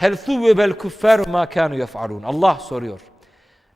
Hel thuvvebel kuffaru ma kanu yef'alun. Allah soruyor.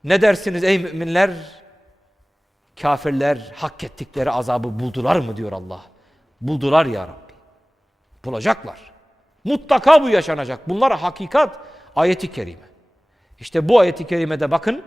Ne dersiniz ey müminler? Kafirler hak ettikleri azabı buldular mı diyor Allah. Buldular ya Rabbi. Bulacaklar. Mutlaka bu yaşanacak. Bunlar hakikat ayeti kerime. İşte bu ayeti kerimede bakın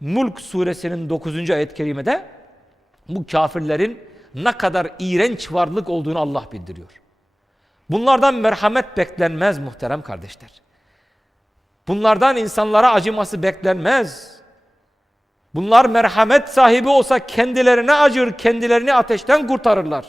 Mulk suresinin 9. ayet kerimede bu kafirlerin ne kadar iğrenç varlık olduğunu Allah bildiriyor. Bunlardan merhamet beklenmez muhterem kardeşler. Bunlardan insanlara acıması beklenmez. Bunlar merhamet sahibi olsa kendilerine acır, kendilerini ateşten kurtarırlar.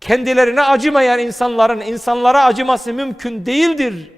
Kendilerine acımayan insanların insanlara acıması mümkün değildir.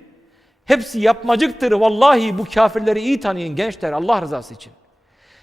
Hepsi yapmacıktır. Vallahi bu kafirleri iyi tanıyın gençler Allah rızası için.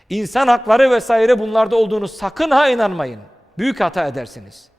İnsan hakları vesaire bunlarda olduğunu sakın ha inanmayın. Büyük hata edersiniz.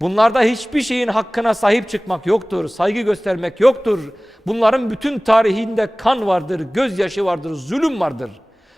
Bunlarda hiçbir şeyin hakkına sahip çıkmak yoktur, saygı göstermek yoktur. Bunların bütün tarihinde kan vardır, gözyaşı vardır, zulüm vardır.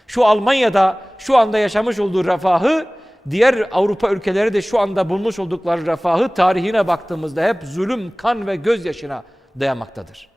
Şu Almanya'da şu anda yaşamış olduğu refahı, diğer Avrupa ülkeleri de şu anda bulmuş oldukları refahı tarihine baktığımızda hep zulüm, kan ve gözyaşına dayamaktadır.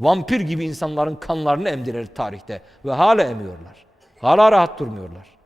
Vampir gibi insanların kanlarını emdirir tarihte ve hala emiyorlar. Hala rahat durmuyorlar.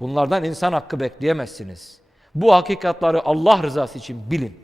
Bunlardan insan hakkı bekleyemezsiniz. Bu hakikatları Allah rızası için bilin.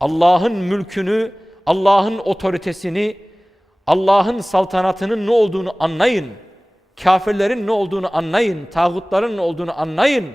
Allah'ın mülkünü, Allah'ın otoritesini, Allah'ın saltanatının ne olduğunu anlayın. Kafirlerin ne olduğunu anlayın. Tağutların ne olduğunu anlayın.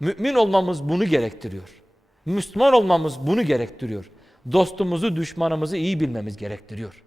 Mümin olmamız bunu gerektiriyor. Müslüman olmamız bunu gerektiriyor. Dostumuzu, düşmanımızı iyi bilmemiz gerektiriyor.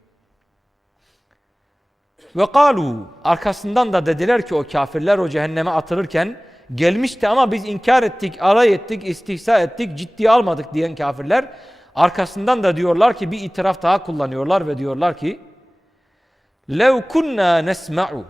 Ve kalu arkasından da dediler ki o kafirler o cehenneme atılırken gelmişti ama biz inkar ettik, alay ettik, istihza ettik, ciddiye almadık diyen kafirler arkasından da diyorlar ki bir itiraf daha kullanıyorlar ve diyorlar ki lev kunna nesma'u.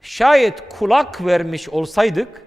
Şayet kulak vermiş olsaydık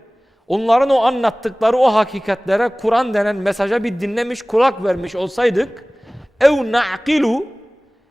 onların o anlattıkları o hakikatlere Kur'an denen mesaja bir dinlemiş kulak vermiş olsaydık ev na'kilu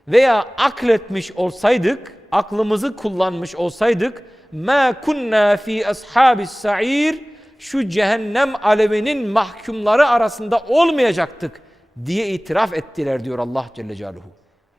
veya akletmiş olsaydık aklımızı kullanmış olsaydık ma kunna fi ashabis sa'ir şu cehennem alevinin mahkumları arasında olmayacaktık diye itiraf ettiler diyor Allah Celle Celaluhu.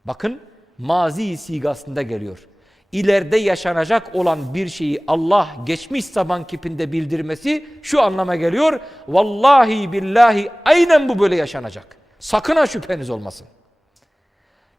Bakın mazi sigasında geliyor. İleride yaşanacak olan bir şeyi Allah geçmiş zaman kipinde bildirmesi şu anlama geliyor. Vallahi billahi aynen bu böyle yaşanacak. Sakın ha şüpheniz olmasın.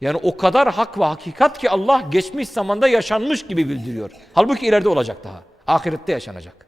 Yani o kadar hak ve hakikat ki Allah geçmiş zamanda yaşanmış gibi bildiriyor. Halbuki ileride olacak daha. Ahirette yaşanacak.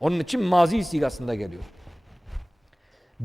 Onun için mazi sigasında geliyor.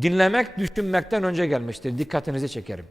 Dinlemek düşünmekten önce gelmiştir. Dikkatinizi çekerim.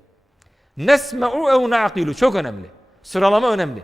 Nesme'u ev na'kilu çok önemli. Sıralama önemli.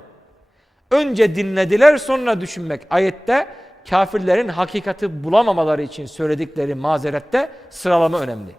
Önce dinlediler sonra düşünmek. Ayette kafirlerin hakikati bulamamaları için söyledikleri mazerette sıralama önemli.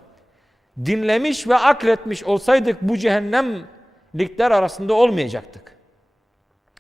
Dinlemiş ve akletmiş olsaydık bu cehennemlikler arasında olmayacaktık.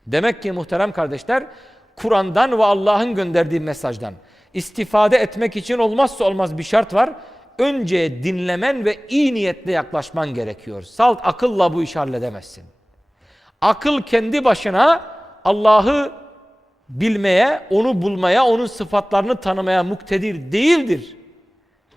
Demek ki muhterem kardeşler Kur'an'dan ve Allah'ın gönderdiği mesajdan istifade etmek için olmazsa olmaz bir şart var. Önce dinlemen ve iyi niyetle yaklaşman gerekiyor. Salt akılla bu işi halledemezsin. Akıl kendi başına Allah'ı bilmeye, onu bulmaya, onun sıfatlarını tanımaya muktedir değildir.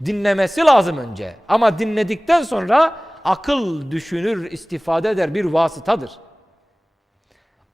Dinlemesi lazım önce. Ama dinledikten sonra akıl düşünür, istifade eder bir vasıtadır.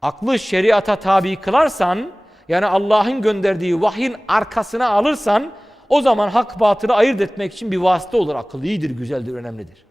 Aklı şeriata tabi kılarsan, yani Allah'ın gönderdiği vahyin arkasına alırsan, o zaman hak batılı ayırt etmek için bir vasıta olur. Akıl iyidir, güzeldir, önemlidir.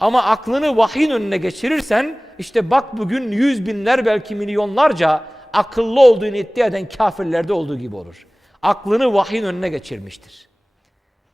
Ama aklını vahyin önüne geçirirsen, işte bak bugün yüz binler belki milyonlarca akıllı olduğunu iddia eden kafirlerde olduğu gibi olur. Aklını vahyin önüne geçirmiştir.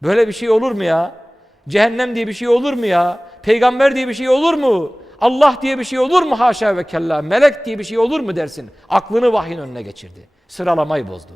Böyle bir şey olur mu ya? Cehennem diye bir şey olur mu ya? Peygamber diye bir şey olur mu? Allah diye bir şey olur mu haşa ve kella? Melek diye bir şey olur mu dersin? Aklını vahyin önüne geçirdi. Sıralamayı bozdu.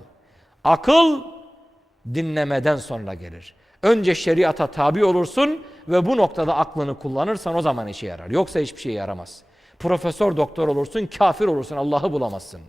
Akıl dinlemeden sonra gelir. Önce şeriata tabi olursun ve bu noktada aklını kullanırsan o zaman işe yarar. Yoksa hiçbir şey yaramaz. Profesör doktor olursun, kafir olursun, Allah'ı bulamazsın.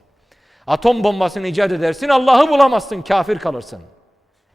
Atom bombasını icat edersin, Allah'ı bulamazsın, kafir kalırsın.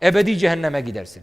Ebedi cehenneme gidersin.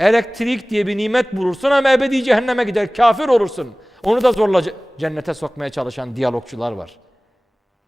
Elektrik diye bir nimet bulursun ama ebedi cehenneme gider, kafir olursun. Onu da zorla cennete sokmaya çalışan diyalogçular var.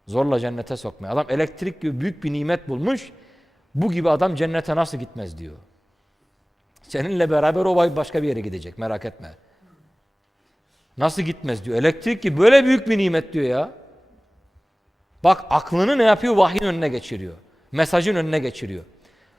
Zorla cennete sokmaya. Adam elektrik gibi büyük bir nimet bulmuş. Bu gibi adam cennete nasıl gitmez diyor. Seninle beraber o başka bir yere gidecek merak etme. Nasıl gitmez diyor. Elektrik ki böyle büyük bir nimet diyor ya. Bak aklını ne yapıyor? Vahyin önüne geçiriyor. Mesajın önüne geçiriyor.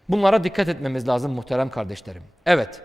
Bunlara dikkat etmemiz lazım muhterem kardeşlerim. Evet.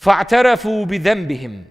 فَاَعْتَرَفُوا بِذَنْبِهِمْ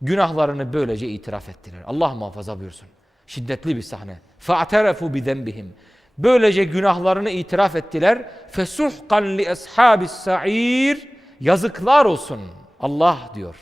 Günahlarını böylece itiraf ettiler. Allah muhafaza buyursun. Şiddetli bir sahne. فَاَعْتَرَفُوا بِذَنْبِهِمْ Böylece günahlarını itiraf ettiler. فَسُحْقًا لِأَصْحَابِ السَّعِيرِ Yazıklar olsun. Allah diyor.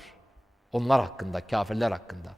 Onlar hakkında, kafirler hakkında.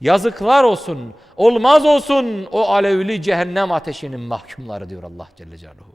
Yazıklar olsun, olmaz olsun o alevli cehennem ateşinin mahkumları diyor Allah Celle Celaluhu.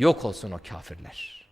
Yok olsun o kafirler.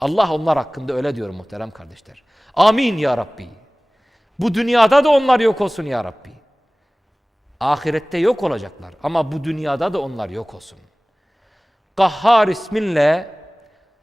Allah onlar hakkında öyle diyor muhterem kardeşler. Amin ya Rabbi. Bu dünyada da onlar yok olsun ya Rabbi. Ahirette yok olacaklar ama bu dünyada da onlar yok olsun. Kahhar isminle,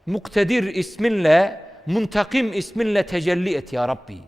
Muktedir isminle, Muntakim isminle tecelli et ya Rabbi.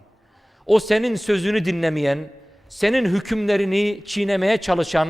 O senin sözünü dinlemeyen, senin hükümlerini çiğnemeye çalışan,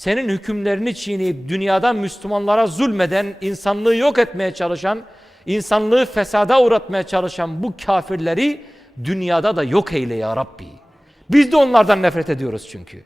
senin hükümlerini çiğneyip dünyadan Müslümanlara zulmeden, insanlığı yok etmeye çalışan, insanlığı fesada uğratmaya çalışan bu kafirleri dünyada da yok eyle ya Rabbi. Biz de onlardan nefret ediyoruz çünkü.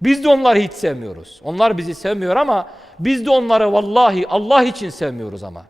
Biz de onları hiç sevmiyoruz. Onlar bizi sevmiyor ama biz de onları vallahi Allah için sevmiyoruz ama.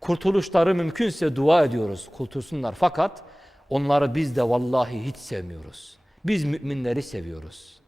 Kurtuluşları mümkünse dua ediyoruz kurtulsunlar fakat onları biz de vallahi hiç sevmiyoruz. Biz müminleri seviyoruz.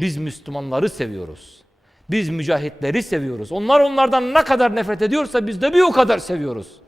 Biz Müslümanları seviyoruz. Biz mücahitleri seviyoruz. Onlar onlardan ne kadar nefret ediyorsa biz de bir o kadar seviyoruz.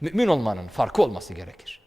Mümin olmanın farkı olması gerekir.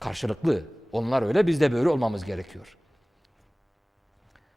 Karşılıklı. Onlar öyle biz de böyle olmamız gerekiyor.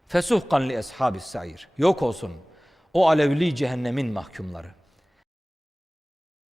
Fesuhkan li ashabis sair. Yok olsun o alevli cehennemin mahkumları.